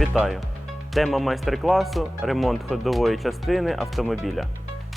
Вітаю! Тема майстер-класу ремонт ходової частини автомобіля.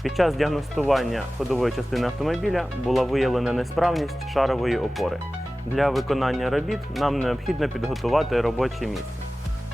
Під час діагностування ходової частини автомобіля була виявлена несправність шарової опори. Для виконання робіт нам необхідно підготувати робоче місце,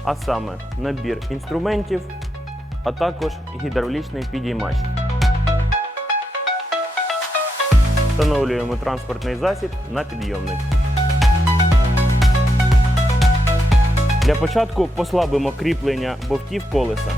а саме набір інструментів, а також гідравлічний підіймач. Встановлюємо транспортний засіб на підйомник. Для початку послабимо кріплення бовтів колеса.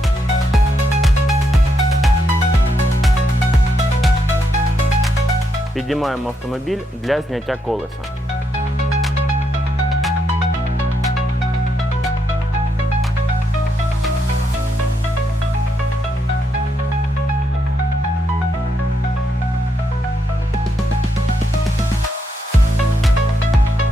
Підіймаємо автомобіль для зняття колеса.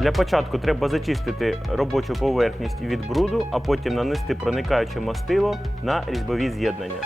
Для початку треба зачистити робочу поверхність від бруду, а потім нанести проникаюче мастило на різьбові з'єднання.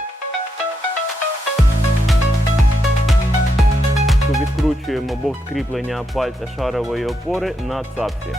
Відкручуємо бовт кріплення пальця шарової опори на цапфі.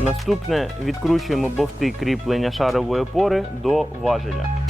Наступне відкручуємо бовти кріплення шарової опори до важеля.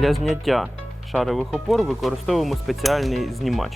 Для зняття шарових опор використовуємо спеціальний знімач.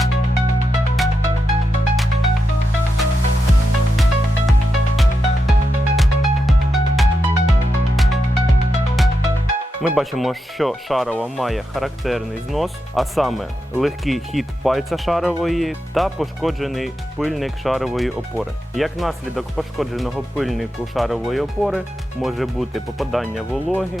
Ми бачимо, що шарова має характерний знос, а саме легкий хід пальця шарової та пошкоджений пильник шарової опори. Як наслідок пошкодженого пильнику шарової опори може бути попадання вологи,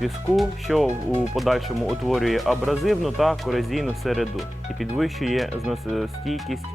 піску, що у подальшому утворює абразивну та корозійну середу і підвищує зносостійкість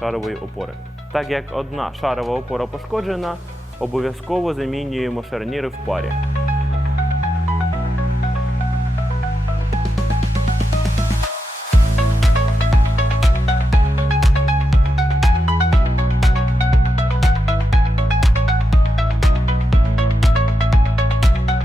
шарової опори. Так як одна шарова опора пошкоджена, обов'язково замінюємо шарніри в парі.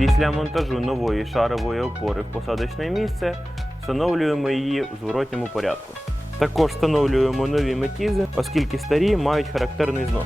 Після монтажу нової шарової опори в посадочне місце встановлюємо її у зворотньому порядку. Також встановлюємо нові метізи, оскільки старі мають характерний знос.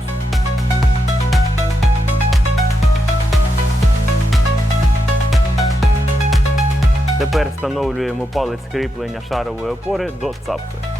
Тепер встановлюємо палець кріплення шарової опори до цапфи.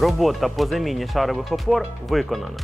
Робота по заміні шарових опор виконана.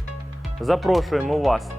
Запрошуємо вас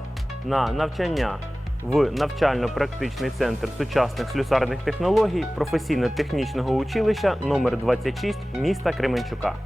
на навчання в навчально-практичний центр сучасних слюсарних технологій професійно-технічного училища номер 26 міста Кременчука.